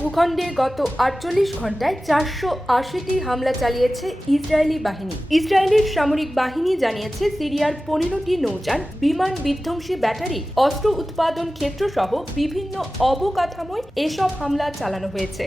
ভূখণ্ডে গত আটচল্লিশ ঘন্টায় চারশো আশিটি হামলা চালিয়েছে ইসরায়েলি বাহিনী। ইসরায়েলের সামরিক বাহিনী জানিয়েছে সিরিয়ার পনেরোটি নৌযান, বিমান বিধ্বংসী ব্যাটারি, অস্ত্র উৎপাদন ক্ষেত্রসহ বিভিন্ন অবকাঠামোয় এসব হামলা চালানো হয়েছে।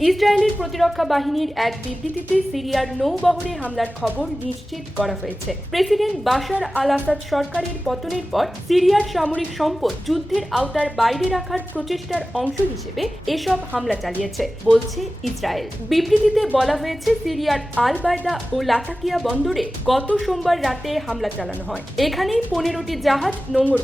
ইসরায়েলের প্রতিরক্ষা বাহিনীর এক বিবৃতিতে সিরিয়ার নৌবহরে হামলার খবর নিশ্চিত করা হয়েছে। প্রেসিডেন্ট বাশার আল আসাদ সরকারের পতনের পর সিরিয়ার সামরিক সম্পদ যুদ্ধের আওতার বাইরে রাখার প্রচেষ্টার অংশ হিসেবে এসব হামলা চালিয়েছে, বলছে ইসরায়েল। বিবৃতিতে বলা হয়েছে, সিরিয়ার আল বায়দা ও লাতাকিয়া বন্দরে গত সোমবার রাতে হামলা চালানো হয়। এখানেই পনেরোটি জাহাজ নোঙর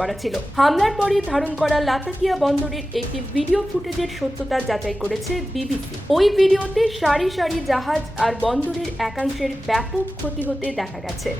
করা ছিল। হামলার পরে ধারণ করা লাতাকিয়া বন্দরের একটি ভিডিও ফুটেজের সত্যতা যাচাই করেছে বিবিসি। ওই ভিডিওতে সারি সারি জাহাজ আর বন্দরের একাংশের ব্যাপক ক্ষতি হতে দেখা গেছে।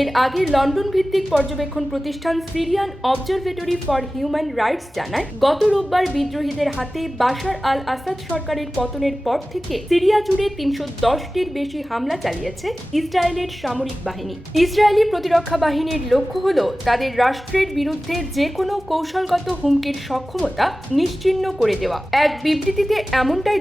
এর আগে লন্ডন ভিত্তিক পর্যবেক্ষণ প্রতিষ্ঠান Syrian Observatory for Human Rights জানায়, গত রোববার বিদ্রোহীদের হাতে বাশার আল আসাদ সরকারের পতনের পর থেকে সিরিয়া জুড়ে তিনশো দশটির বেশি হামলা চালিয়েছে ইসরায়েলের সামরিক বাহিনী। ইসরায়েলি প্রতিরক্ষা বাহিনীর লক্ষ্য হল তাদের রাষ্ট্রের বিরুদ্ধে যে কোনো কৌশলগত হুমকির সক্ষমতা নিশ্চিহ্ন করে দেওয়া। এক বিবৃতিতে এমনটাই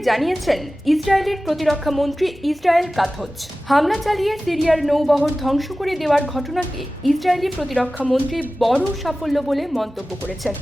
জানিয়েছেন ইসরায়েলের প্রতিরক্ষা মন্ত্রী ইসরায়েল কাথজ হামলা চালিয়ে সিরিয়ার নৌবহর ধ্বংস করে দেওয়ার ঘটনাকে ইসরায়েলি প্রতিরক্ষা মন্ত্রী বড় সাফল্য বলে মন্তব্য করেছেন।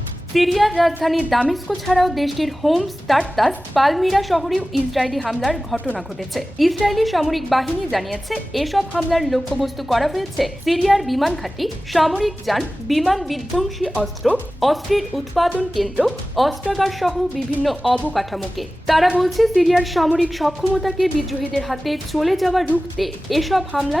সিরিয়ার রাজধানী দামেস্কো ছাড়াও দেশটির হোমস তার্তাস পালমিরা শহরেও ইসরায়েলি হামলার ঘটনা ঘটেছে। ইসরায়েলি সামরিক বাহিনী জানিয়েছে, এসব হামলার লক্ষ্যবস্তু করা হয়েছে সিরিয়ার বিমান ঘাঁটি, সামরিক যান, বিমান বিধ্বংসী অস্ত্র অস্ত্রের উৎপাদন কেন্দ্র, অস্ত্রাগার সহ বিভিন্ন অবকাঠামোকে। তারা বলছে, সিরিয়ার সামরিক সক্ষমতাকে বিদ্রোহীদের হাতে চলে যাওয়া রুখতে এসব হামলা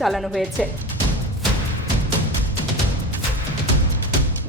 চালানো হয়েছে।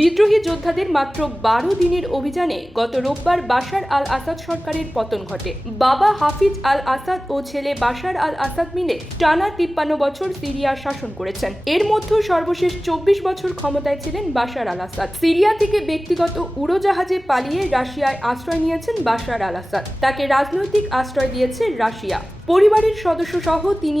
বিদ্রোহী যোদ্ধাদের মাত্র বারো দিনের অভিযানে গত রোববার বাশার আল আসাদ সরকারের পতন ঘটে। বাবা হাফিজ আল আসাদ ও ছেলে বাশার আল আসাদ মিলে টানা তিপ্পান্ন বছর সিরিয়া শাসন করেছেন। এর মধ্যে সর্বশেষ চব্বিশ বছর ক্ষমতায় ছিলেন বাশার আল আসাদ। সিরিয়া থেকে ব্যক্তিগত উড়োজাহাজে পালিয়ে রাশিয়ায় আশ্রয় নিয়েছেন বাশার আল আসাদ। তাকে রাজনৈতিক আশ্রয় দিয়েছে রাশিয়া। পরিবারের সদস্য সহ তিনি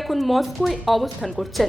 এখন মস্কোয় অবস্থান করছেন।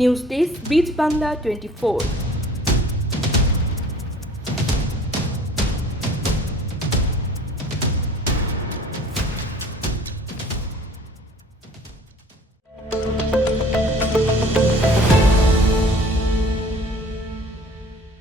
নিউজ ডেস্ক বিচ বাংলা টোয়েন্টি ফোর।